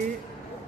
นี้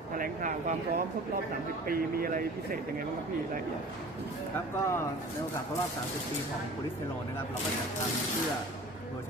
แถลงข่าวความพร้อมครบรอบ 30 ปี มีอะไรพิเศษยังไงบ้างครับพี่รายละเอียดครับก็ในโอกาสครบรอบ 30 ปีของโพลิสเทโลนะครับ เราก็จัดทำเสื้อ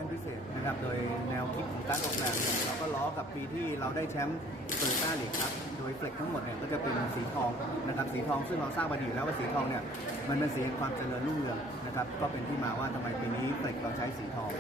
เวอร์ชันพิเศษนะครับโดยแนวคิดของการออกแบบเนี่ยเราก็ล้อกับปีที่เราได้แชมป์โตโยต้าลีกครับโดยเฟล็กทั้งหมดเนี่ยก็จะเป็นสีทองนะครับสีทองซึ่งเราทราบมาดีแล้วว่าสีทองเนี่ยมันเป็นสีแห่งความเจริญรุ่งเรืองนะครับก็เป็นที่มาว่าทำไมปีนี้เฟล็กเราใช้สีทอง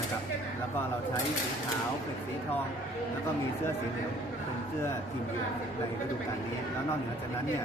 นะครับแล้วก็เราใช้สีขาวเฟล็กสีทอง แล้วก็มีเสื้อสีเหลืองเป็นเสื้อทีมเยือนในฤดูกาลนี้ แล้วนอกเหนือจากนั้นเนี่ย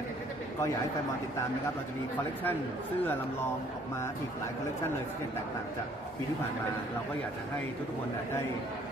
ก็อยากให้แฟนบอลติดตามนะครับเราจะมีคอลเลกชันเสื้อลำลองออกมาอีกหลายคอลเลกชันเลยที่แตกต่างจากปีที่ผ่านมาเราก็อยากจะให้ทุกๆคนเนี่ยได้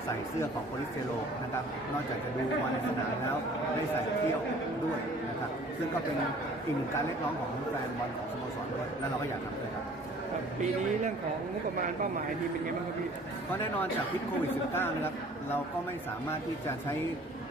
ใส่เสื้อของโพลิสเซโลนะครับ นอกจากจะดูบอลในสนามแล้วได้ใส่เที่ยวด้วยนะครับ ซึ่งก็เป็นอีกหนึ่งการเรียกร้องของแฟนบอลของสโมสรด้วย และเราก็อยากทำด้วยครับครับปีนี้เรื่องของงบประมาณเป้าหมายทีมเป็นไงบ้างครับพี่เพราะแน่นอนจากพิษโควิด -19 นะครับ เราก็ไม่สามารถที่จะใช้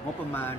งบประมาณ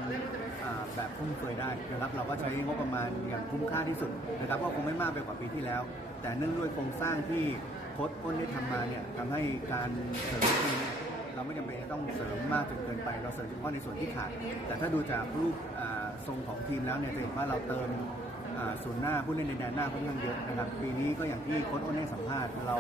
อ่าแบบฟุ่มเฟือยได้นะครับ เราก็ใช้งบประมาณอย่างคุ้มค่าที่สุดนะครับ ก็คงไม่มากไปกว่าปีที่แล้ว แต่เนื่องด้วยโครงสร้างที่โค้ดอ้นได้ทำมาเนี่ยทำให้การเสริมทีมเนี่ยเราไม่จำเป็นจะต้องเสริมมากจนเกินไปเราเสริมเฉพาะในส่วนที่ขาด แต่ถ้าดูจากรูปทรงของทีมแล้วเนี่ยจะเห็นว่าเราเติมส่วนหน้าผู้เล่นในแดนหน้าค่อนข้างเยอะนะครับปีนี้ก็อย่างที่โค้ชอ้นให้สัมภาษณ์เรา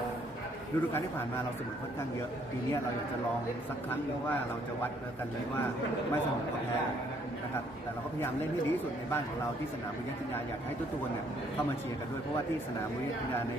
ฤดูกาลที่ผ่านมาเราสนุกค่อนข้างเยอะ ปีนี้เราอยากจะลองสักครั้งเพราะว่าเราจะวัดกันเลยว่าไม่สนุกก็แพ้นะครับแต่เราก็พยายามเล่นให้ดีที่สุดในบ้านของเราที่สนามบุญญทิยาอยากให้ทุกตัวเนี่ยเข้ามาเชียร์กันด้วยเพราะว่าที่สนามบุญญทิยาใน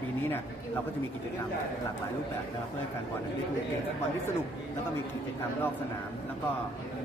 ปีนี้เนี่ยเราก็จะมีกิจกรรมหลากหลายรูปแบบนะครับเพื่อให้แฟนบอลได้ดูเกมฟุตบอลที่สนุก แล้วก็มีกิจกรรมรอบสนาม แล้วก็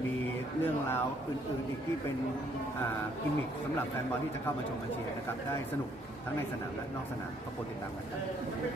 มีเรื่องราวอื่นๆอีกที่เป็นอ่ากิมมิคสำหรับแฟนบอลที่จะเข้ามาชมมาเชียร์นะครับได้สนุกทั้งในสนามและนอกสนามก็โปรดติดตามกันครับ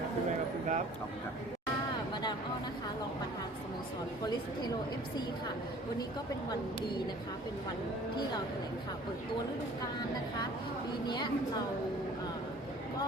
ขอบคุณครับขอบคุณครับค่ะมาดามอ้อนะคะรองประธานสโมสรโพลิสเทโล FC ค่ะ วันนี้ก็เป็นวันดีนะคะ เป็นวันที่เราแถลงข่าวเปิดตัวฤดูกาลนะคะ ปีเนี้ยเราเอ่อก็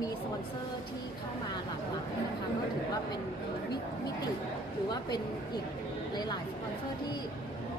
มีสปอนเซอร์ที่เข้ามาหลากหลายนะคะก็ถือว่าเป็นมิมิติหรือว่าเป็นอีกหลายๆสปอนเซอร์ที่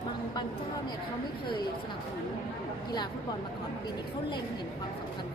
บางบางเจ้าเนี่ยเขาไม่เคยสนับสนุนกีฬาฟุตบอลมาก่อนปีนี้เขาเล็งเห็นความสำคัญ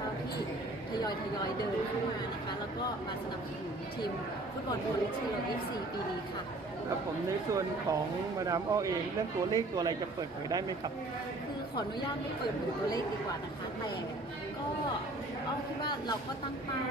เซอร์หลายๆเจ้าที่ทยอยทยอยเดินเข้ามานะคะ แล้วก็มาสนับสนุนทีมฟุตบอลโพลิสเทโล FC ปีนี้ค่ะครับผมในส่วนของมาดามอ้อเองเรื่องตัวเลขตัวอะไรจะเปิดเผยได้ไหมครับ คือขออนุญาตไม่เปิดเผยตัวเลขดีกว่านะคะแต่ก็อ้อคิดว่าเราก็ตั้งเป้า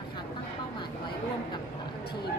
นะคะตั้งเป้าหมายไว้ร่วมกับทีม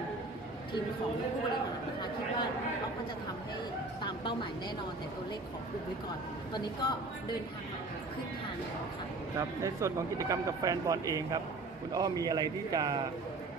ทีมของผู้บริหารนะคะคิดว่าเราก็จะทำให้ตามเป้าหมายแน่นอนแต่ตัวเลขของคุมไว้ก่อน ตอนนี้ก็เดินทางมา ขึ้นทางแล้วค่ะครับในส่วนของกิจกรรมกับแฟนบอลเองครับ คุณอ้อมีอะไรที่จะ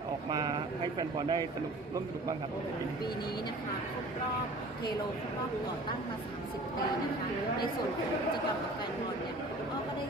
ออกมาให้แฟนบอลได้สนุกร่วมสนุกบ้างครับปีนี้ปีนี้นะคะครบรอบเทโลครบรอบก่อตั้งมา 30 ปีนะคะ ในส่วนของกิจกรรมกับแฟนบอลเนี่ยก็ก็ได้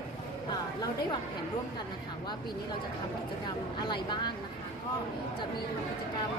เอ่อเราได้วางแผนร่วมกันนะคะ ว่าปีนี้เราจะทำกิจกรรมอะไรบ้างนะคะ ก็จะมีทำกิจกรรม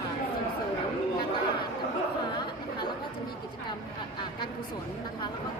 เอ่อส่งเสริมการตลาดกับลูกค้านะคะแล้วก็จะมีกิจกรรมอ่าการกุศลนะคะแล้วก็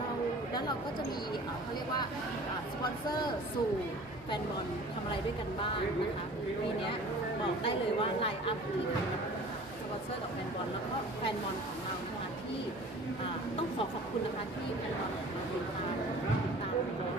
เราแล้วเราก็จะมีเอ่อเขาเรียกว่าอ่าสปอนเซอร์สู่แฟนบอลทำอะไรด้วยกันบ้างนะคะปีเนี้ยบอกได้เลยว่าไลน์อัพที่ทำกับสปอนเซอร์กับแฟนบอลแล้วก็แฟนบอลของเรานะคะที่อ่าต้องขอขอบคุณนะคะที่แฟนบอลของเราติดตามติดตาม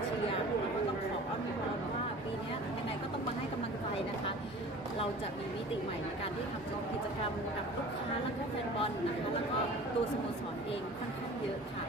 เชียร์แล้วก็ต้องขออ้อนวอนว่าปีเนี้ยยังไงก็ต้องมาให้กำลังใจนะคะ เราจะมีมิติใหม่ในการที่ทำกิจกรรมกับลูกค้าแล้วก็แฟนบอลนะคะแล้วก็ตัวสโมสรเองค่อนข้างเยอะค่ะ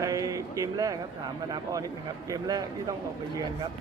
ในเกมแรกครับถามมาดามอ้อนิดนึงครับเกมแรกที่ต้องออกไปเยือนครับ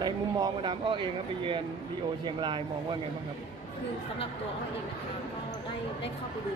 ในมุมมองมาดามอ้อเองครับไปเยือนดีโอเชียงรายมองว่าไงบ้างครับ คือสำหรับตัวอ้อเองนะคะก็ได้ได้เข้าไปดู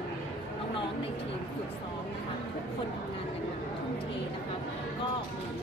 น้องๆในทีมฝึกซ้อมนะคะทุกคนทำงานอย่างหนักทุ่มเทนะคะก็เหมือน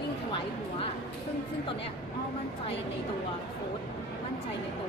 วิ่งถวายหัว ซึ่งซึ่งตอนเนี้ยอ้อมั่นใจในตัวโค้ชมั่นใจในตัว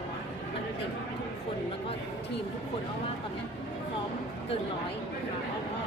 นักเตะทุกคนแล้วก็ทีมทุกคนอ้อว่าตอนนี้พร้อมเกินร้อยนะคะอ้อก็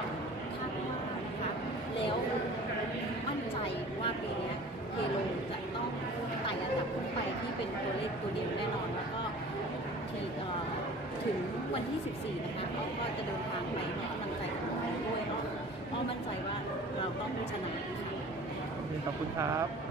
คาดว่านะคะ แล้วมั่นใจว่าปีนี้เทโลจะต้องไต่ระดับขึ้นไปที่เป็นตัวเลขตัวเดียวแน่นอนแล้วก็ที่เอ่อถึงวันที่ 14 นะคะเขาก็จะเดินทางไปให้กำลังใจกับเราด้วยเพราะมั่นใจว่าเราต้องชนะค่ะขอบคุณครับ